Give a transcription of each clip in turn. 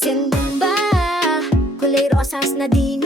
Sendong ba? Kulay rosas na di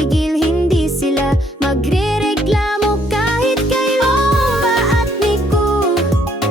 makapipigil, hindi sila magrereklamo kahit kailan ba at niku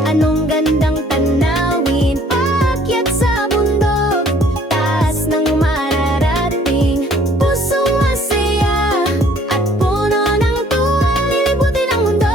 Anong gandang tanawin Paakyat sa bundok Taas ng mararating Pusong masaya. At puno ng tuwa Lilibutin ang mundo.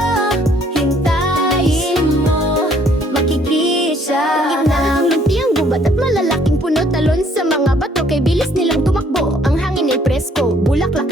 Hintayin mo Makikisa ng lunti ang gubat At malalaking puno Talon sa mga bato. Kay bilis nilang tumakbo Ang hangin ay presko. Bulaklak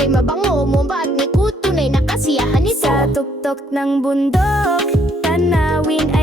tuktok ng bundok. Tanawin ay